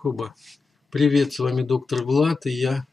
Хоба. Привет, с вами доктор Влад, и я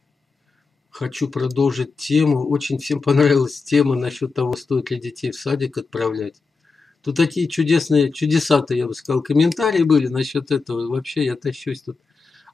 хочу продолжить тему. Очень всем понравилась тема насчет того, стоит ли детей в садик отправлять. Тут такие чудесные, чудеса-то, я бы сказал, комментарии были насчет этого. Вообще я тащусь тут.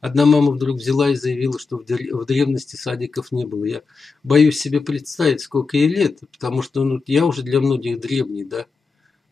Одна мама вдруг взяла и заявила, что в древности садиков не было. Я боюсь себе представить, сколько ей лет, потому что ну, я уже для многих древний, да.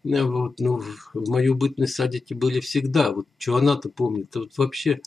Вот, ну, в мою бытность садики были всегда. Вот что она-то помнит. Вот вообще,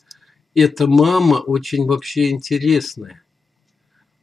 эта мама очень вообще интересная.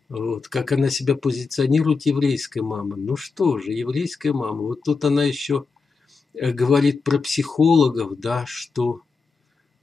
Вот, как она себя позиционирует, еврейская мама. Ну что же, еврейская мама. Вот тут она еще э, говорит про психологов, да, что...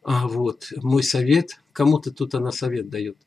А вот, мой совет, кому-то тут она совет дает.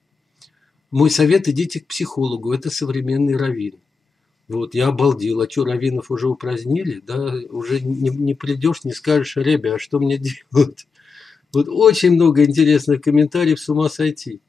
Мой совет, идите к психологу, это современный раввин. Вот, я обалдел, а что, раввинов уже упразднили, да, уже не, не придешь, не скажешь, ребя, а что мне делать? Вот очень много интересных комментариев, с ума сойти.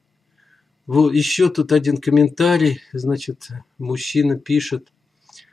Вот еще тут один комментарий, значит, мужчина пишет,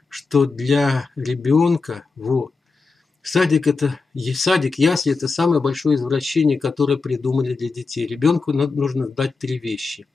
что для ребенка, вот, садик это, садик, ясли это самое большое извращение, которое придумали для детей. Ребенку нужно дать три вещи.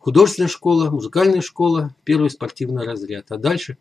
Художественная школа, музыкальная школа, первый спортивный разряд. А дальше,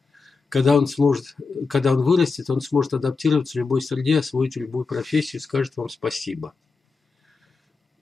когда он сможет, когда он вырастет, он сможет адаптироваться в любой среде, освоить любую профессию и скажет вам спасибо.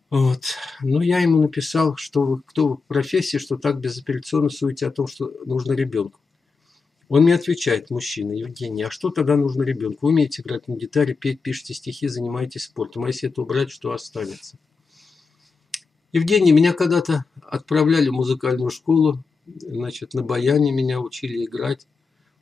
Вот. Но я ему написал, что вы, кто в профессии, что так безапелляционно суете о том, что нужно ребенку. Он мне отвечает, мужчина, Евгений, а что тогда нужно ребенку? Умеете играть на гитаре, петь, пишете стихи, занимаетесь спортом. А если это убрать, что останется? Евгений, меня когда-то отправляли в музыкальную школу, значит, на баяне меня учили играть.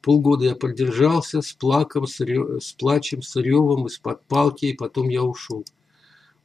Полгода я продержался с плаком, с, рев, с плачем, с ревом, из-под палки, и потом я ушел.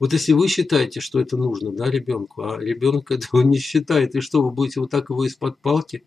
Вот если вы считаете, что это нужно, да, ребенку, а ребенок этого не считает, и что, вы будете вот так его из-под палки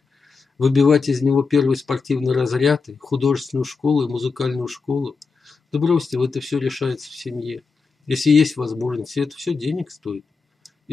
выбивать из него первый спортивный разряд, и художественную школу, и музыкальную школу? Да бросьте, это все решается в семье. Если есть возможность, это все денег стоит.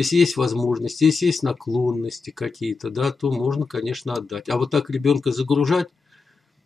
Если есть возможность, если есть наклонности какие-то, да, то можно, конечно, отдать. А вот так ребенка загружать,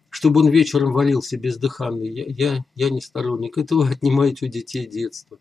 чтобы он вечером валился бездыханный, я, я, я не сторонник. Это вы отнимаете у детей детство.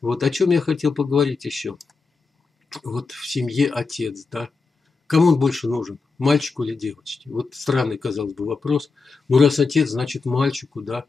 Вот о чем я хотел поговорить еще. Вот в семье отец, да. Кому он больше нужен? Мальчику или девочке? Вот странный, казалось бы, вопрос. Ну, раз отец, значит мальчику, да.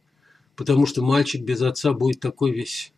Потому что мальчик без отца будет такой весь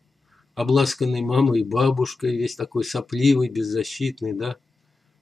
обласканный мамой и бабушкой, весь такой сопливый, беззащитный, да.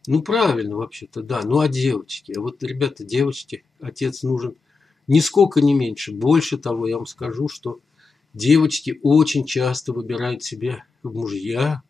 Ну, правильно вообще-то, да. Ну, а девочки? А вот, ребята, девочки, отец нужен нисколько не меньше. Больше того, я вам скажу, что девочки очень часто выбирают себе в мужья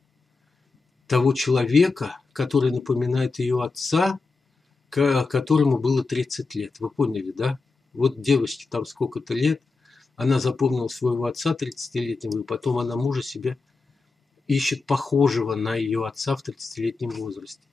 того человека, который напоминает ее отца, которому было 30 лет. Вы поняли, да? Вот девочке там сколько-то лет, она запомнила своего отца 30-летнего, и потом она мужа себе ищет похожего на ее отца в 30-летнем возрасте.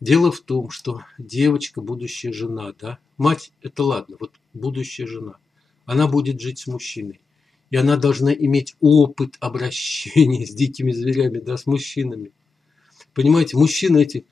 Дело в том, что девочка, будущая жена, да, мать, это ладно, вот будущая жена, она будет жить с мужчиной и она должна иметь опыт обращения с дикими зверями, да, с мужчинами. Понимаете, мужчины эти,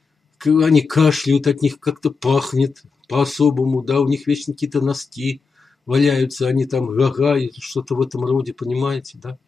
они кашляют, от них как-то пахнет по-особому, да, у них вечно какие-то носки валяются, они там гагают, что-то в этом роде, понимаете, да.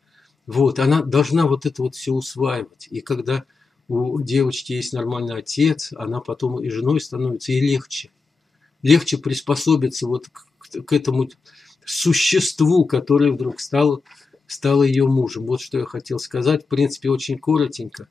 Вот, она должна вот это вот все усваивать. И когда у девочки есть нормальный отец, она потом и женой становится, и легче. Легче приспособиться вот к, к этому существу, которое вдруг стало, стало ее мужем. Вот что я хотел сказать. В принципе, очень коротенько.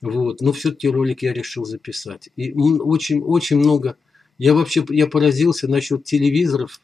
Вот. Но все-таки ролик я решил записать. И очень, очень много... Я вообще я поразился насчет телевизоров.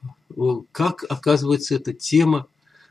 Как, оказывается, эта тема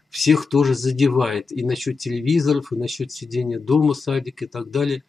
всех тоже задевает. И насчет телевизоров, и насчет сидения дома, садик и так далее.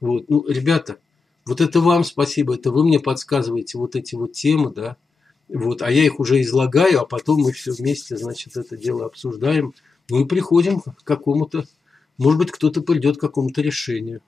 Вот. Ну, ребята, вот это вам спасибо. Это вы мне подсказываете вот эти вот темы, да. Вот, а я их уже излагаю, а потом мы все вместе, значит, это дело обсуждаем. Ну и приходим к какому-то, может быть, кто-то придет к какому-то решению.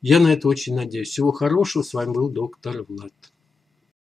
Я на это очень надеюсь. Всего хорошего. С вами был доктор Влад.